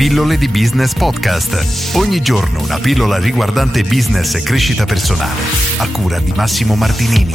Pillole di Business Podcast. Ogni giorno una pillola riguardante business e crescita personale. A cura di Massimo Martinini.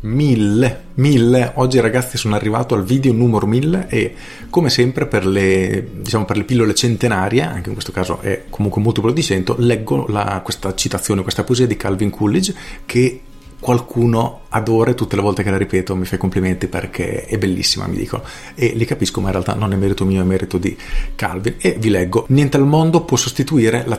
Mille, mille. Oggi ragazzi sono arrivato al video numero mille e come sempre per le, diciamo, per le pillole centenarie, anche in questo caso è comunque multiplo di 100, leggo la, questa citazione, questa poesia di Calvin Coolidge che qualcuno adora tutte le volte che la ripeto mi fa i complimenti perché è bellissima mi dico. E li capisco ma in realtà non è merito mio è merito di Calvin. E vi leggo. Niente al mondo può sostituire la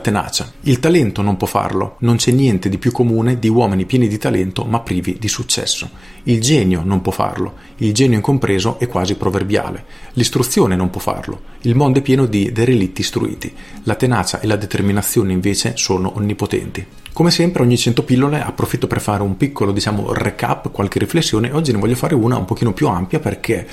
tenacia. Il talento non può farlo. Non c'è niente di più comune di uomini pieni di talento ma privi di successo. Il genio non può farlo. Il genio incompreso è quasi proverbiale. L'istruzione non può farlo. Il mondo è pieno di derelitti istruiti. La tenacia e la determinazione invece sono onnipotenti. Come sempre, ogni 100 pillole approfitto per fare un piccolo, diciamo, recap, qualche riflessione. Oggi ne voglio fare una un pochino più ampia perché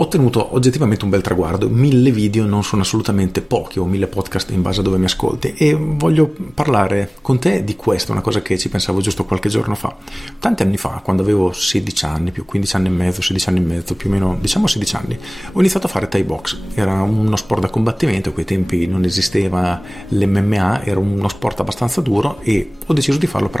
ho ottenuto oggettivamente un bel traguardo, mille video non sono assolutamente pochi o mille podcast in base a dove mi ascolti. E voglio parlare con te di questo, una cosa che ci pensavo giusto qualche giorno fa. Tanti anni fa, quando avevo 16 anni, più 15 anni e mezzo, 16 anni e mezzo, più o meno, diciamo 16 anni, ho iniziato a fare Thai Box, era uno sport da combattimento, a quei tempi non esisteva l'MMA, era uno sport abbastanza duro e ho deciso di farlo per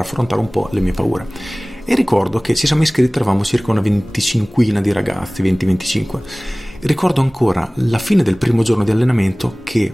affrontare un po' le mie paure e ricordo che ci siamo iscritti, eravamo circa una venticinquina di ragazzi, 20-25. Ricordo ancora la fine del primo giorno di allenamento che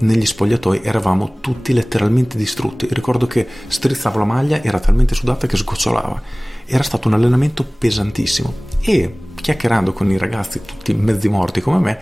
negli spogliatoi eravamo tutti letteralmente distrutti. Ricordo che strizzavo la maglia, era talmente sudata che sgocciolava. Era stato un allenamento pesantissimo e chiacchierando con i ragazzi, tutti mezzi morti come me,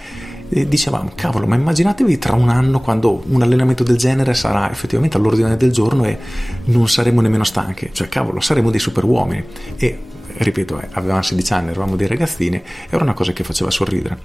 e dicevamo, cavolo, ma immaginatevi tra un anno quando un allenamento del genere sarà effettivamente all'ordine del giorno e non saremo nemmeno stanchi, cioè cavolo, saremo dei super uomini. E ripeto, eh, avevamo 16 anni, eravamo dei ragazzini, era una cosa che faceva sorridere.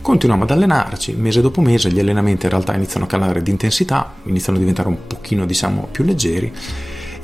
Continuiamo ad allenarci, mese dopo mese gli allenamenti in realtà iniziano a calare di intensità, iniziano a diventare un pochino, diciamo, più leggeri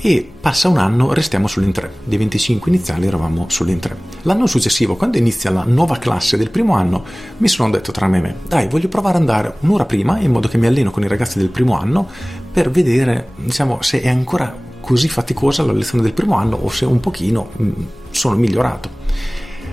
e passa un anno, restiamo sull'in 3. Dei 25 iniziali eravamo sull'in 3. L'anno successivo, quando inizia la nuova classe del primo anno, mi sono detto tra me e me, dai, voglio provare ad andare un'ora prima in modo che mi alleno con i ragazzi del primo anno per vedere, diciamo, se è ancora così faticosa la lezione del primo anno o se un pochino mh, mm, sono migliorato.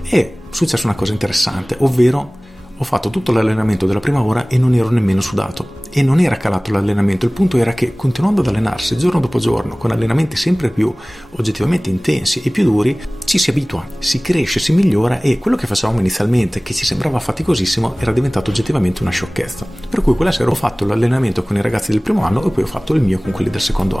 E è successa una cosa interessante, ovvero ho fatto tutto l'allenamento della prima ora e non ero nemmeno sudato e non era calato l'allenamento, il punto era che continuando ad allenarsi giorno dopo giorno, con allenamenti sempre più oggettivamente intensi e più duri, ci si abitua, si cresce, si migliora e quello che facevamo inizialmente, che ci sembrava faticosissimo, era diventato oggettivamente una sciocchezza. Per cui quella sera ho fatto l'allenamento con i ragazzi del primo anno e poi ho fatto il mio con quelli del secondo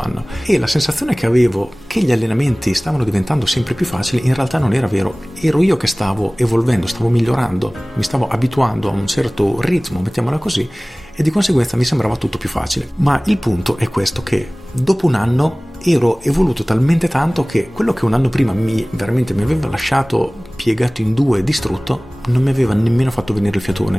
anno. E la sensazione che avevo che gli allenamenti stavano diventando sempre più facili in realtà non era vero, ero io che stavo evolvendo, stavo migliorando, mi stavo abituando a un certo ritmo, mettiamola così, e di conseguenza mi sembrava tutto più facile. Ma il punto è questo che dopo un anno ero evoluto talmente tanto che quello che un anno prima mi, veramente mi aveva lasciato piegato in due e distrutto non mi aveva nemmeno fatto venire il fiatone,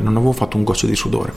non avevo fatto un goccio di sudore.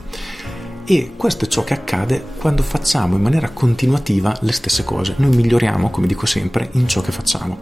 E questo è ciò che accade quando facciamo in maniera continuativa le stesse cose. Noi miglioriamo, come dico sempre, in ciò che facciamo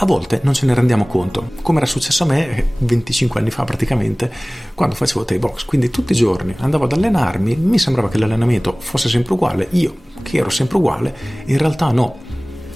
a volte non ce ne rendiamo conto, come era successo a me 25 anni fa praticamente, quando facevo Thai box. Quindi tutti i giorni andavo ad allenarmi, mi sembrava che l'allenamento fosse sempre uguale, io che ero sempre uguale, in realtà no.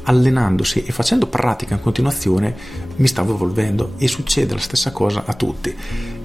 Allenandosi e facendo pratica in continuazione mi stavo evolvendo e succede la stessa cosa a tutti.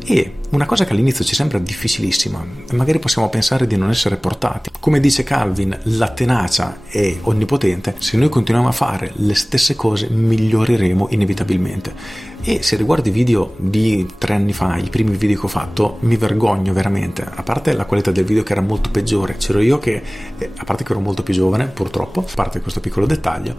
E una cosa che all'inizio ci sembra difficilissima, magari possiamo pensare di non essere portati. Come dice Calvin, la tenacia è onnipotente, se noi continuiamo a fare le stesse cose miglioreremo inevitabilmente. E se riguardo i video di tre anni fa, i primi video che ho fatto, mi vergogno veramente. A parte la qualità del video che era molto peggiore, c'ero io che, eh, a parte che ero molto più giovane, purtroppo, a parte questo piccolo dettaglio,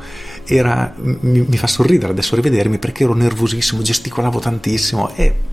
era, mi, mi fa sorridere adesso rivedermi perché ero nervosissimo, gesticolavo tantissimo e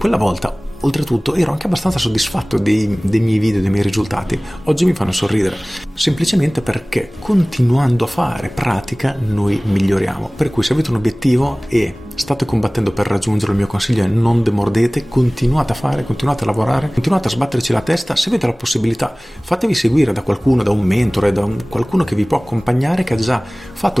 quella volta, oltretutto, ero anche abbastanza soddisfatto dei, dei, miei video, dei miei risultati. Oggi mi fanno sorridere, semplicemente perché continuando a fare pratica noi miglioriamo. Per cui se avete un obiettivo e state combattendo per raggiungerlo, il mio consiglio è non demordete, continuate a fare, continuate a lavorare, continuate a sbatterci la testa, se avete la possibilità fatevi seguire da qualcuno, da un mentore, da un, qualcuno che vi può accompagnare, che ha già fatto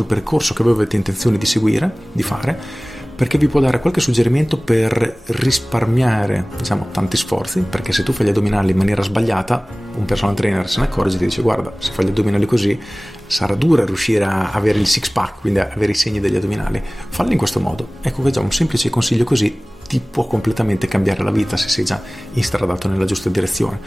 il percorso che voi avete intenzione di seguire, di fare perché vi può dare qualche suggerimento per risparmiare diciamo, tanti sforzi, perché se tu fai gli addominali in maniera sbagliata, un personal trainer se ne accorge e ti dice guarda, se fai gli addominali così sarà dura riuscire a avere il six pack, quindi avere i segni degli addominali, falli in questo modo. Ecco, vediamo un semplice consiglio così ti può completamente cambiare la vita se sei già instradato nella giusta direzione.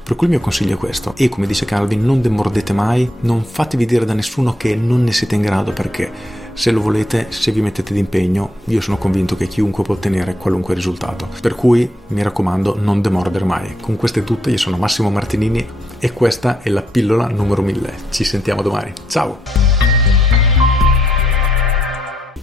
Per cui il mio consiglio è questo. E come dice Calvin, non demordete mai, non fatevi dire da nessuno che non ne siete in grado perché se lo volete, se vi mettete d'impegno, io sono convinto che chiunque può ottenere qualunque risultato. Per cui mi raccomando, non demordere mai. Con queste è tutto, io sono Massimo Martinini e questa è la pillola numero 1000. Ci sentiamo domani. Ciao!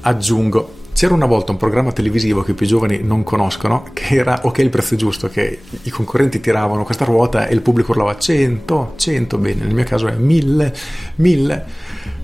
Aggiungo c'era una volta un programma televisivo che i più giovani non conoscono, che era Ok, il prezzo è giusto, che i concorrenti tiravano questa ruota e il pubblico urlava 100, 100, bene, nel mio caso è 1000, 1000.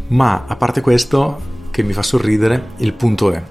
Ma a parte questo, che mi fa sorridere, il punto è,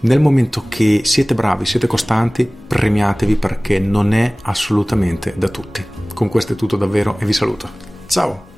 nel momento che siete bravi, siete costanti, premiatevi perché non è assolutamente da tutti. Con questo è tutto davvero e vi saluto. Ciao!